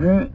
Thôi,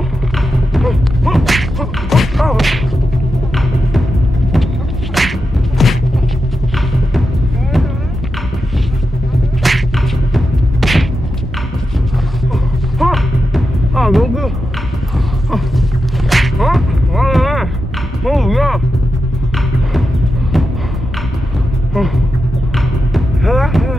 Oh, oh, oh, oh, oh.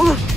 Oh!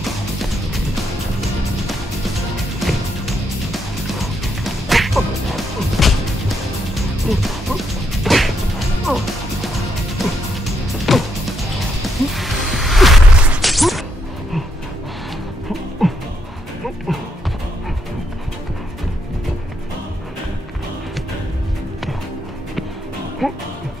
Okay.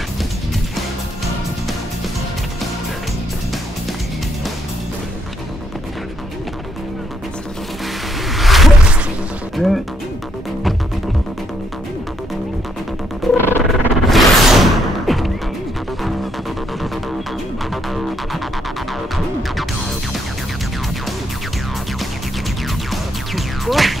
어?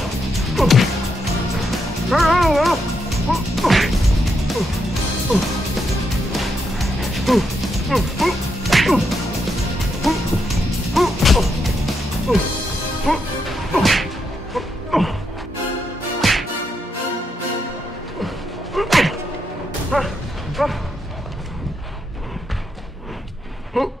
Huh?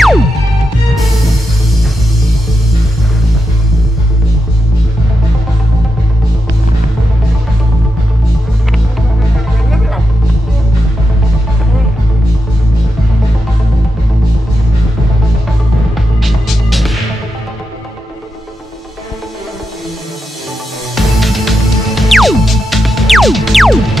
Woo!